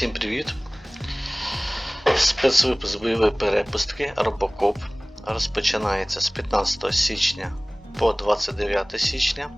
Всім привіт! Спецвипуск бойової перепустки Робокоп розпочинається з 15 січня по 29 січня.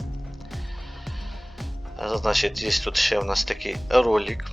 Значить, є тут ще у нас такий ролик.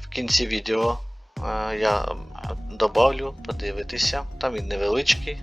В кінці відео е, я добавлю, подивитися. Там він невеличкий.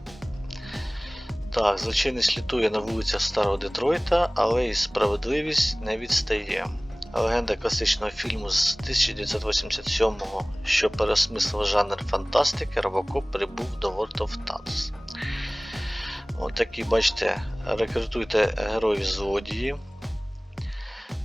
Так, злочинність літує на вулицях Старого Детройта, але і справедливість не відстає. Легенда класичного фільму з 1987-го, що переосмислив жанр фантастики, Робокоп прибув до World of Tanks. Отакі, бачите, рекрутуйте героїв злодії.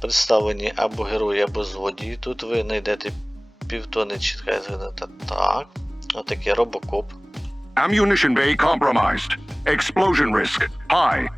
Представлені або герої, або злодії. Тут ви знайдете півтони чітка згадати. Так. Отакий робокоп. Ammunition bay compromised. Explosion risk high.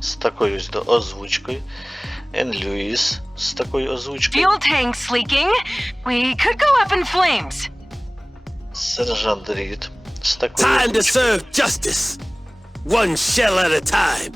з такою ось до озвучкою. Ен Льюіс з такою озвучкою. Fuel tanks leaking. We could go up in flames. Сержант Рід з такою Time to озвучкою. serve justice. One shell at a time.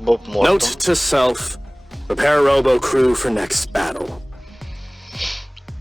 Боб Мортон. Note to self. Prepare Robo crew for next battle.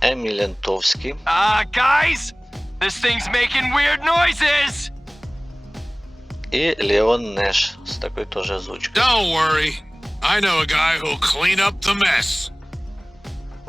Емі Лентовський. Ah, guys! This thing's making weird noises! І Леон Неш з такою теж озвучкою. Don't worry. I know a guy who'll clean up the mess.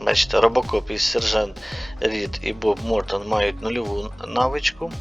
Бачите, Робокоп і сержант Рід і Боб Мортон мають нульову навичку.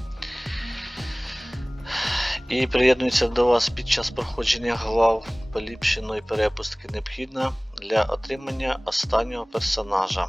І приєднуються до вас під час проходження глав поліпшеної перепустки необхідна для отримання останнього персонажа.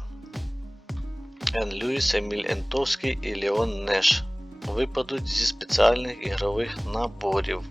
Ен Льюіс, Еміль Ентовський і Леон Неш випадуть зі спеціальних ігрових наборів.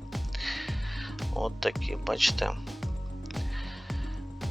От такі, бачите.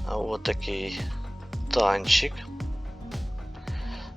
От такий танчик.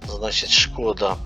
Значить, шкода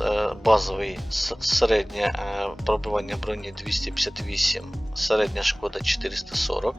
е, базовий середнє е, пробивання броні 258, середня шкода 440,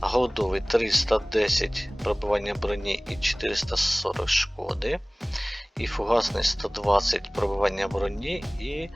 голдовий 310 пробивання броні і 440 шкоди, і фугасний 120 пробивання броні і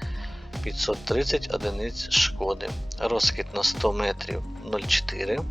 530 одиниць шкоди. Розхід на 100 метрів 0,4,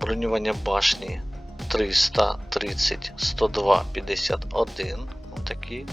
бронювання башні 330, 102, 51. Отакі.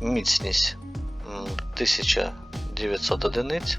Міцність м, 1900 одиниць.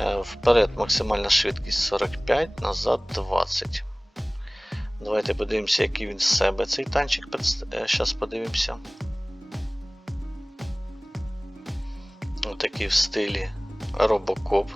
Е, Вперед максимальна швидкість 45, назад 20. Давайте подивимося, який він з себе цей танчик. Зараз подивимося. Отакий в стилі Робокоп.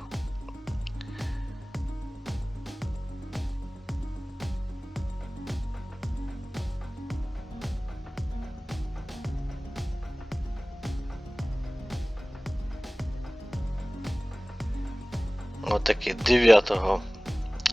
Отакий 9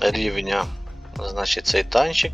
рівня, значить, цей танчик.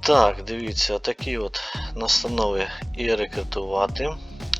Так, дивіться, такі от настанови і рекрутувати.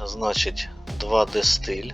Значить, 2D стиль.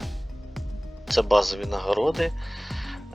Це базові нагороди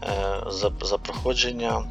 е, за, за проходження.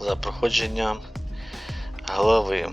За проходження глави.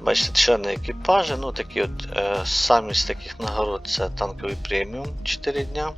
Бачите, члени екіпажі, ну такі от е, самі таких нагород це танковий преміум 4 дня.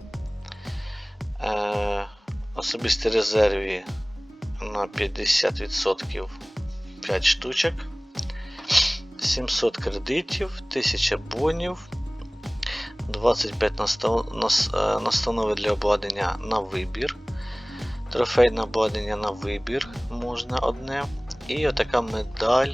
Е, особисті резерві на 50% 5 штучок. 700 кредитів, 1000 бонів, 25 настав... нас- е, настанови для обладнання на вибір. Трофейне обладнання на вибір можна одне. І отака медаль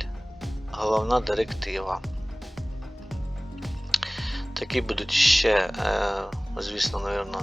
головна директива. Такі будуть ще, е, звісно, напевно,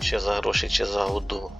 чи за гроші, чи за году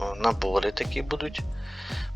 е, набори такі будуть.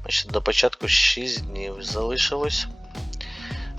Значить, до початку 6 днів залишилось.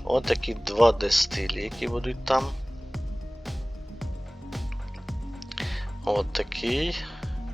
От такі 2D стилі, які будуть там. От такий.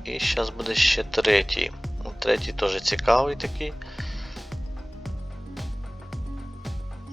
І зараз буде ще третій. Ну, Третій теж цікавий такий.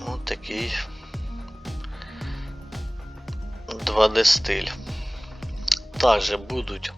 От такий 2D стиль. Також будуть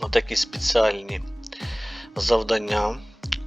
отакі спеціальні завдання.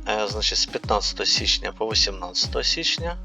Е, Значить, з 15 січня по 18 січня.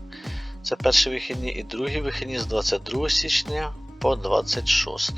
Це перші вихідні, і другі вихідні з 22 січня по 26.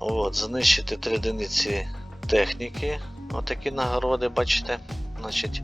От, знищити 3 одиниці техніки Отакі нагороди, бачите. Значить,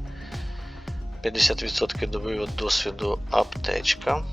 50% добив досвіду аптечка.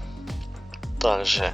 Також е,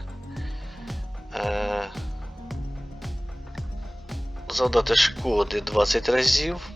завдати шкоди 20 разів.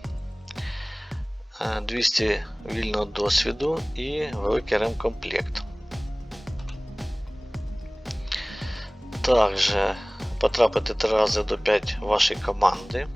е, 200 вільного досвіду і великий ремкомплект. Також потрапити 3 рази до 5 вашої команди.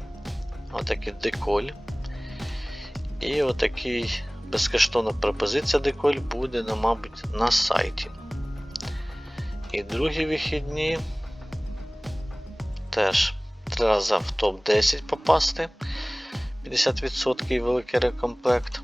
Отакий деколь. І отакий безкоштовна пропозиція деколь буде, ну, мабуть, на сайті. І другі вихідні теж 3 рази в топ-10 попасти. 50% і великий рекомплект.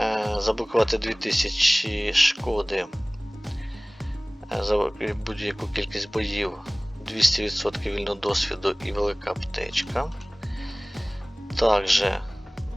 Е, заблокувати 2000 шкоди е, за будь-яку кількість боїв, 200% вільного досвіду і велика аптечка. Також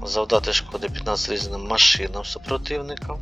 завдати шкоди 15 різним машинам супротивника.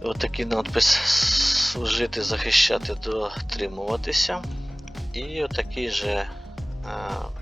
Отакий надпис служити, захищати, дотримуватися. І отакий же е,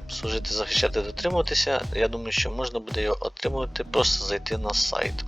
служити, захищати, дотримуватися. Я думаю, що можна буде його отримувати, просто зайти на сайт.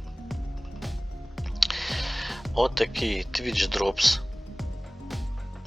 Отакий Twitch Drops.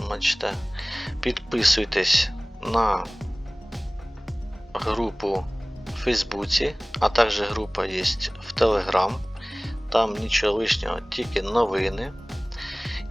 Бачите, підписуйтесь на групу в Фейсбуці, а також група є в Telegram. Там нічого лишнього, тільки новини.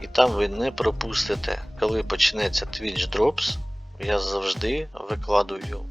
І там ви не пропустите, коли почнеться Twitch Drops. Я завжди викладую,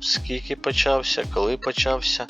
скільки почався, коли почався.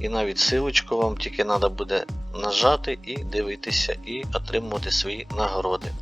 І навіть силочку вам тільки треба буде нажати і дивитися, і отримувати свої нагороди.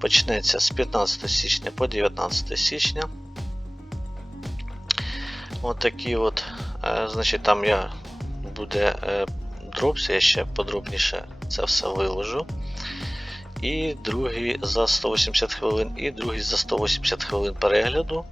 Почнеться з 15 січня по 19 січня. Отакі от, е, значить, там я буде е, дропс, я ще подробніше це все виложу. І другий за 180 хвилин, і другий за 180 хвилин перегляду.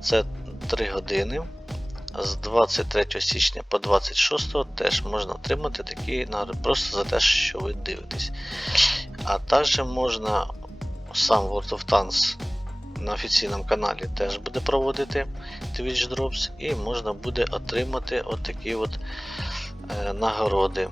Це 3 години. З 23 січня по 26 теж можна отримати такі нагороди просто за те, що ви дивитесь. А також можна сам World of Tanks на офіційному каналі теж буде проводити Twitch Drops і можна буде отримати отакі от е, нагороди.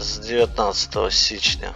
З 19 січня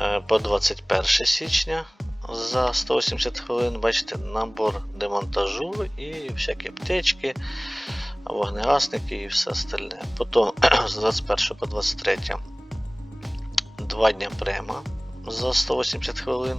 е, по 21 січня за 180 хвилин, бачите, набор демонтажу і всякі аптечки, вогнегасники і все остальне. Потім з 21 по 23 2 дня према за 180 хвилин.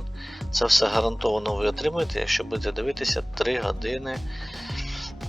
Це все гарантовано ви отримаєте, якщо будете дивитися 3 години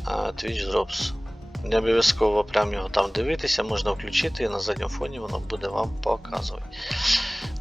Twitch Drops. Не обов'язково прям його там дивитися, можна включити і на задньому фоні воно буде вам показувати.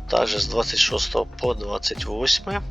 Також з 26 по 28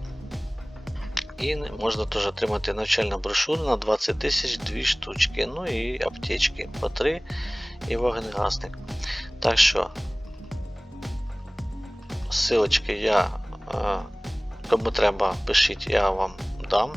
і можна теж отримати навчальну брошуру на 20 тисяч 2 штучки. Ну і аптечки по 3 і вогнегасник. Так що ссылочки я е, кому треба, пишіть, я вам дам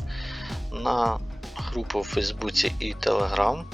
на групу в Фейсбуці і Telegram.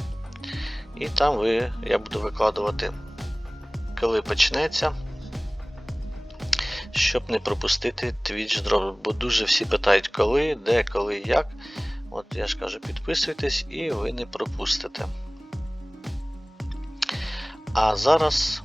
І там ви, я буду викладувати, коли почнеться, щоб не пропустити Twitch Drop, бо дуже всі питають, коли, де, коли, як. От я ж кажу, підписуйтесь і ви не пропустите. А зараз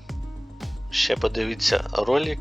ще подивіться ролик,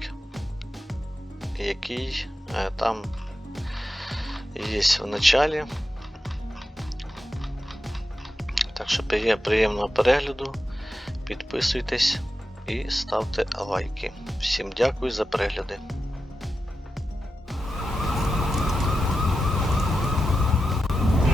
який е, там є в началі. Так що приє- приємного перегляду, підписуйтесь і ставте лайки. Всім дякую за перегляди.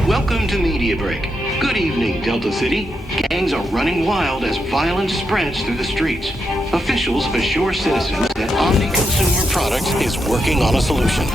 Welcome to Media Break. Good evening, Delta City. Gangs are running wild as violence spreads through the streets. Officials assure citizens that Omni Consumer Products is working on a solution.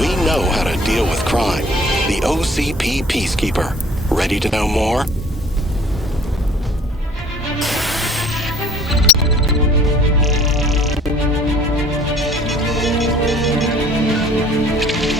We know how to deal with crime. The OCP Peacekeeper. Ready to know more?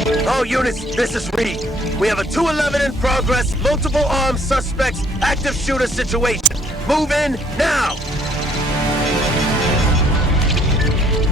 Oh, All units, this is Reed. We have a 211 in progress, multiple armed suspects, active shooter situation. Move in now!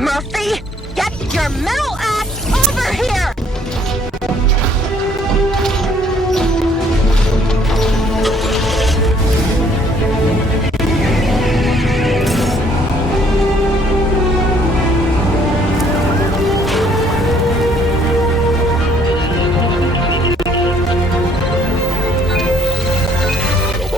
Murphy, get your metal ass over here!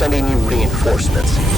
sending you reinforcements.